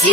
Yo,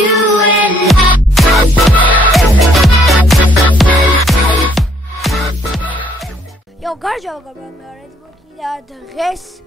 გარჯავ მე Red Bull-ი და დღეს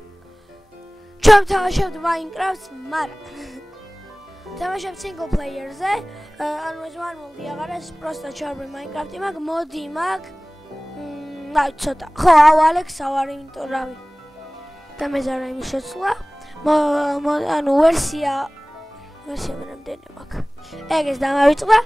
ჩვენ თამაშობთ Minecraft-ს, მაგრამ თამაშობ single player-ზე, ანუ ეს მანული აღარ ეს პროსტა ჩარბი Minecraft-ი მაგ მოდი მაგ აი ცოტა. ხო, აუ ალექს ავარი, იმიტომ რავი. და მე ზარა იმის შეცვლა. ანუ ვერსია მე რამდენი მაქვს. ეგ ეს დამავიწყდა,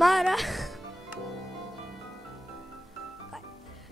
მაგრამ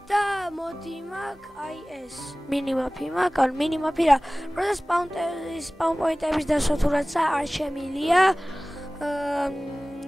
და მოდი მაგ აი ეს მინიმაფი მაგ ან მინიმაფი რა. როცა სპაუნტერი სპაუნ პოინტების დასვა თუ რაცა არ შემილია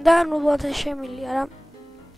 და ნუ ბოთა შემილია რა.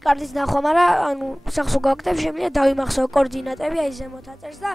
კარტის ნახვა მაგრამ ანუ სახს უგაკეთებ შემილია დავიმახსოვრ კოორდინატები აი ზემოთ აწერს და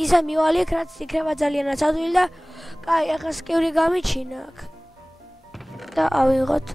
ისე მივალიე რაც იქნება ძალიანაც ადვილი და კაი ახლა სკივრი გამიჩინა აქ და ავიღოთ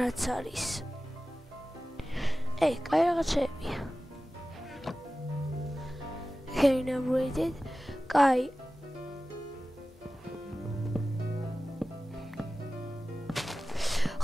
რაც არის. ე კაი რაღაცებია generated კაი.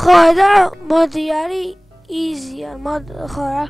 ხო და მოდი არის easy მოდ ხო რა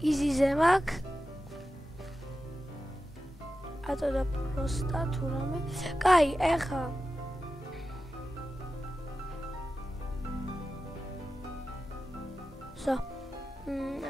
easy-ზე მაქვს ატო და პროსტა თუ რამე. კაი ეხა სა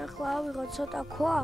ახლა ავიღოთ ცოტა ქვა.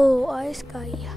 ო აი ეს კაია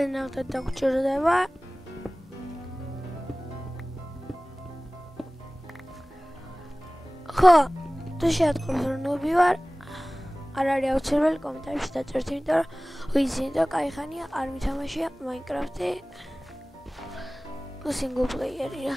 ენახდა დაგჭირდება. ხო თუ შეატყობს რომ ნუბი ვარ არ არის აუცილებელი კომენტარებში დაწერთ, იმიტომ რომ ვიცი, იმიტომ კაი ხანია არ მითამაშია Minecraft-ი single player-ი რა.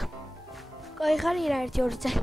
კაი ხანი რა 1-2 წელი.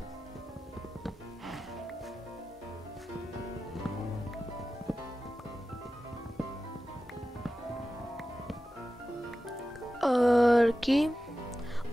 არგი.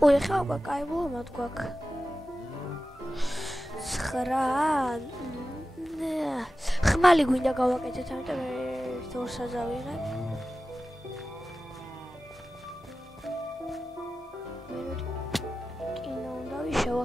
ოი ხა უკვე კაი ბლომად გვაქვს. 9 მალე გვინდა გავაკეთოთ, ამიტომ ერთ ორსას ავიღებ. კინა უნდა ვიშევა.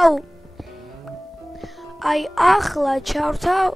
აუ. აი, ახლა ჩავრთავ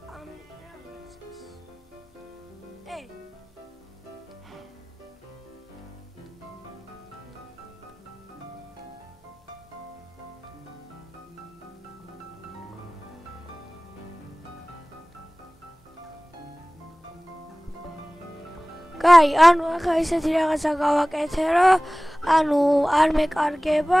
კაი, ანუ ახლა ისეთი რაღაცა გავაკეთე, რომ ანუ არ მეკარგება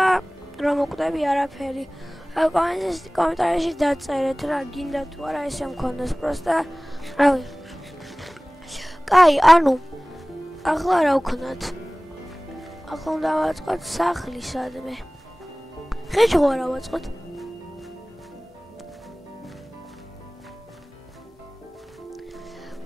რომ უკვდები არაფერი. კომენტარში კომენტარში დაწერეთ რა გინდა თუ არა ესე მქონდეს პროსტა. რავი. კაი, ანუ ახლა რა ვქნათ? ახლა უნდა ვაწყოთ სახლი სადმე. ხეჭო რა ვაწყოთ?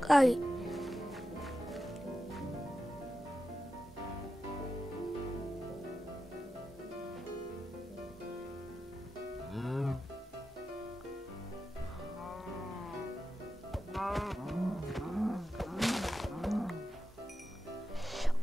კაი,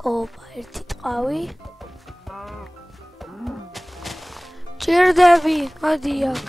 ოპა, ერთი ტყავი. ჭირდები, მოდი აქ.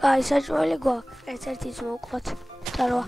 კაი, საჭმელი გვაქვს. ერთ-ერთიც მოვყოთ. დარვა.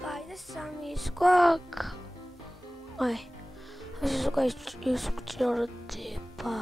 კაი, და სამი ის გვაქვს. აი. ეს უკვე ის ჭირდება.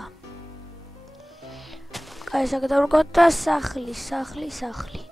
კაი, საკეთებ და სახლი, სახლი, სახლი.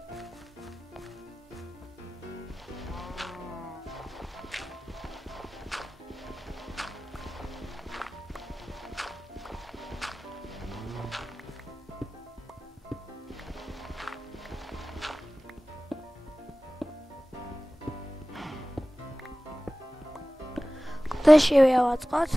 და შევავაწყოთ.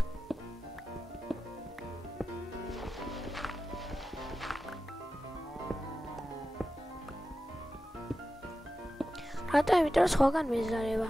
რატო იმიტომ სხვაგან მეზარება?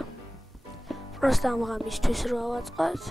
პროსტა ამ ღამისთვის რო ავაწყოთ.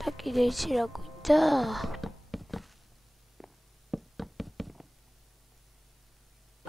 და კიდე იცი რა გვინდა?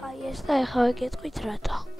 აი ეს და ეხლა ვიგეთყვით რატო?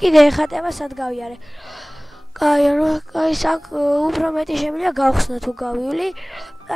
კიდე ეხატება სად გავიარე კაი რა კაი საკ უფრო მეტი შემიძლია გავხსნა თუ გავივლი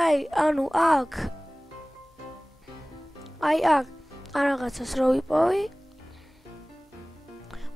აი ანუ აქ აი აქ ან რაღაცას რო ვიპოვი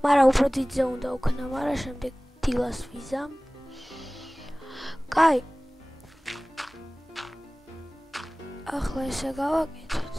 მაგრამ უფრო დიდზე უნდა უქნა მაგრამ შემდეგ დილას ვიზამ. კაი. ახლა ესე გავაკეთოთ.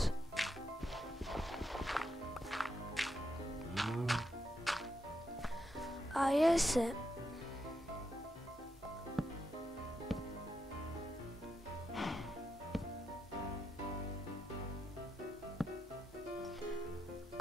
აი ესე.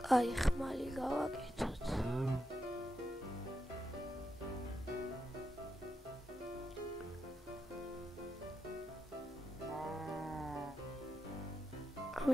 კაი, ხმალი გავაკეთოთ.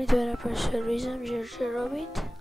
ამით ვერაფერს ვერ ვიზამ ჟერჟერობით.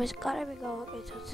კაი, მას კარები გავაკეთოთ.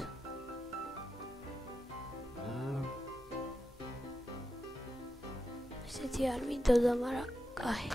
ესეთი არ მინდოდა, მაგრამ კაი.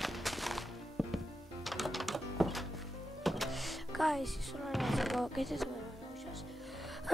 კაი, სულ რა გავაკეთეთ, მაგრამ რა უშავს.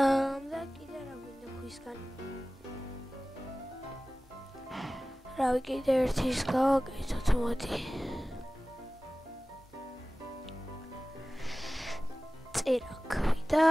აა და კიდე რა გვინდა ქვისგან? რავი კიდე ერთი ის გავაკეთოთ მოდი და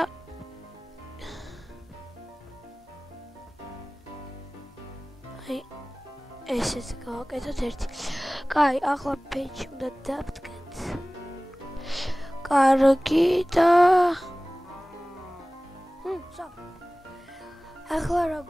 აი ესეც გავაკეთოთ ერთი. კაი ახლა პეიჯი უნდა დავდგეთ კარგი და სა ახლა რა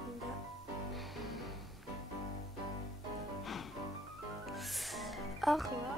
ახლა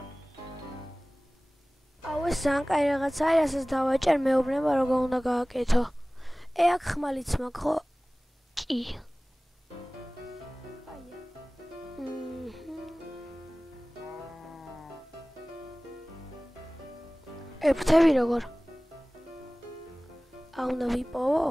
აუ ეს ზანკაი რაღაც არის ასაც დავაჭერ მეუბნება როგორ უნდა გააკეთო. ე აქ ხმალიც მაქვს ხო? კი. ეფთები როგორ? აუ უნდა ვიპოვო?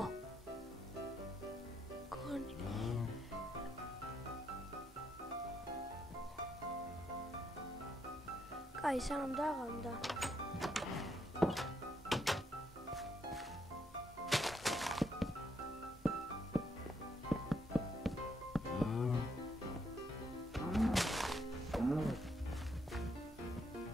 აი სანამ დაღამდა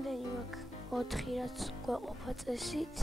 რამდენი მაქვს 4 რაც გვაყოფა წესით.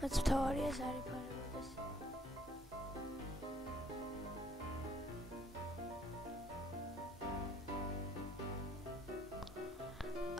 რაც თავარი ეს არის ფარემოდეს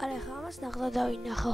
არა ხა ამას ნახლა დავინახო.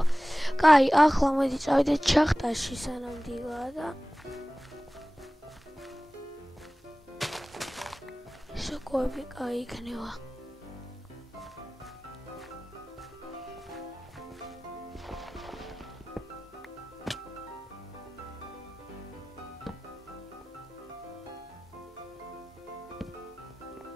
კაი, ახლა მოდი წავიდეთ ჩახტაში სანამ დილაა და შოკოები კაი იქნება. აი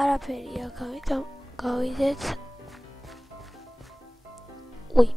არაფერი აქ ამიტომ გავიდეთ უი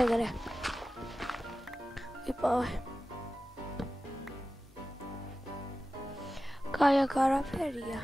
ეგრე იპოვე კაი აქ არაფერია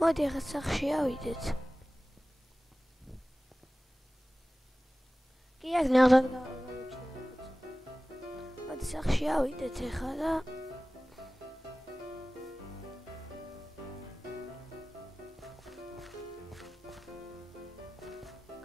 მოდი ახლა სახში ავიდეთ. კი აქ ნახოთ მოდი სახში ავიდეთ ახლა და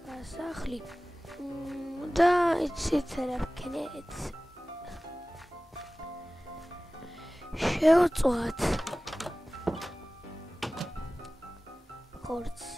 გასახლი. და იცით რა ვქნეთ შევწვათ Sports.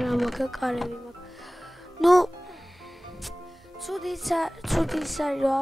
აი აქ რა მაქვს კარები მაქვს ნუ ცუდიცა ცუდისა რა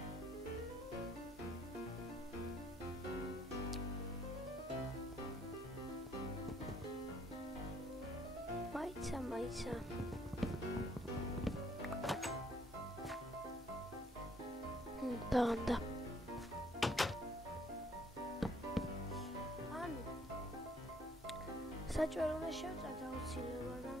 საჭირო უნდა შევწათ აუცილებლად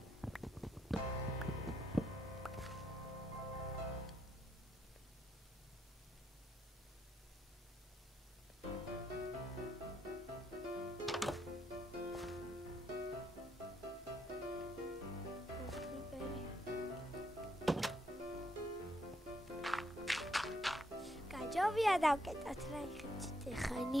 ჯობია დავკეტოთ რა იხეთ ხანი.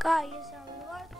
კაი, ეს ამბობთ.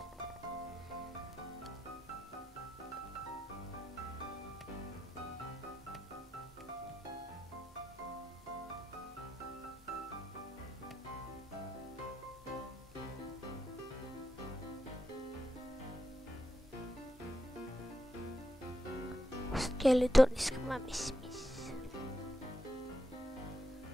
სკელეტონის მამის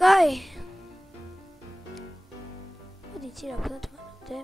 კაი. მოდი ცირა ფოტო მანამდე.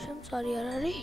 შემწარი არ არის?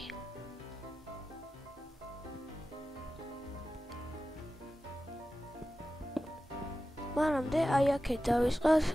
მანამდე აი აქეთ დავისყავს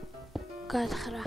გათხრა.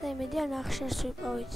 და იმედია ნახშირს ვიპოვით.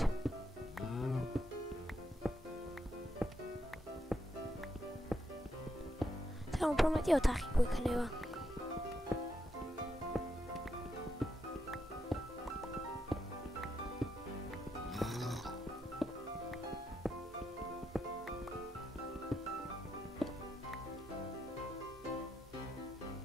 რომ უფრო მეტი ოთახი გვექნება.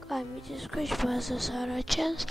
კაი, მიდის ქვეშ ბაზას არაჩენს.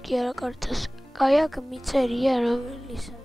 კი არა კარტას. კაი, აქ მიწერია რომელისა.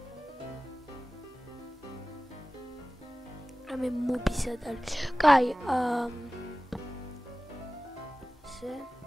რამე მობისად არის. კაი, აა です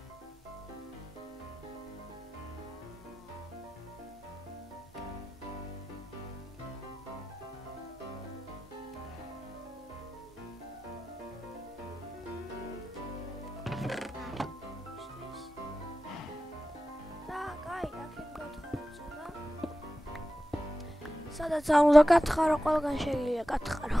სადაც არ უნდა გითხარო, ყველგან შეიძლება გითხარო.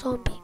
ზომბი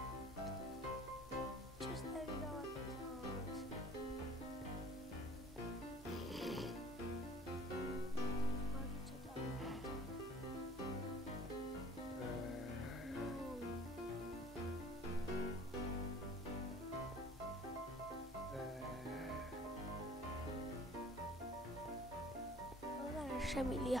შემილია.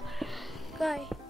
კაი.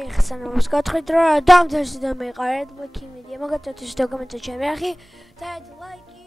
გაიხსენა რომ გათხრით რა დამთაში და მეყარეთ მეკიმედია მაგათაც ის დაგამეცა ჩემი ახი და ლაიკი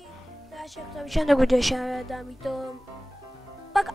და შეგწევი შემდეგ ვიდეოში და ამიტომ ბაკა